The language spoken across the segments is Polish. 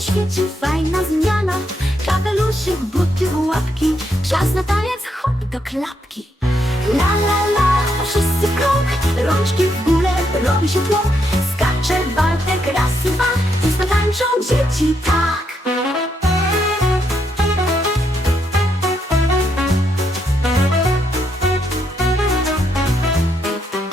świeci fajna zmiana. Kapeluszyk, buty, łapki Czas na taniec, hop do klapki. La la la, wszyscy krok Rączki w górę, robi się tło Skacze Bartek raz i dwa I zatańczą dzieci tak.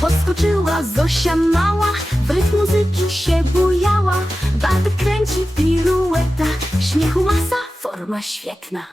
Podskoczyła Zosia mała, w rytm muzyki się bujała. Bartek kręci pirueta, śmiechu masa, forma świetna.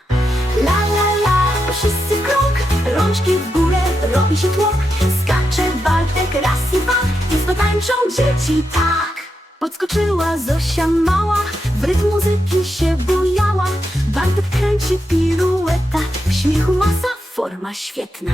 La la la, wszyscy krok, rączki w górę, robi się tłok. Skacze Bartek raz i dwa, i dzieci tak. Podskoczyła Zosia mała, w rytm muzyki się bujała. Bartek kręci pirueta, śmiechu masa, forma świetna.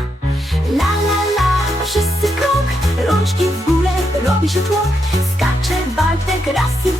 La la la, wszyscy krok, rączki w górę, robi się tłok. Skacze Bartek raz i dwa,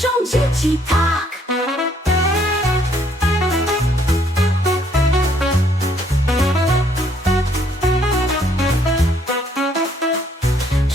dzieci tak.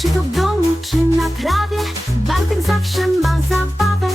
Czy to w domu, czy na trawie Bartek zawsze ma zabawę.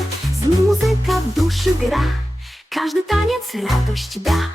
Z muzyka w duszy gra. Każdy taniec radość da.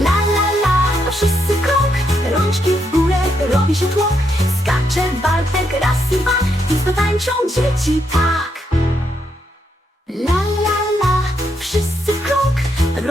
La la la, wszyscy krok. Rączki w górę, robi się tłok. Skacze Bartek raz i dwa. I tańczą dzieci tak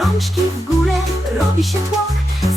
Rączki w górę, robi się tłok.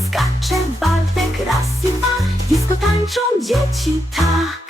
Skacze Bartek raz i dwa. Disco tańczą dzieci tak